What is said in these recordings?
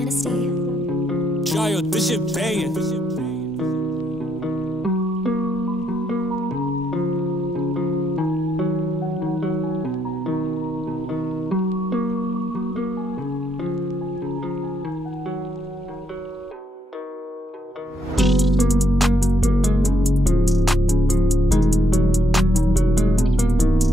honesty. Child Bishop Bayon.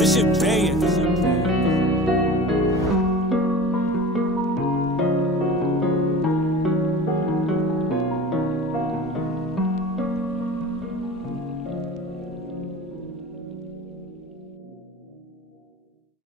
This shit banging.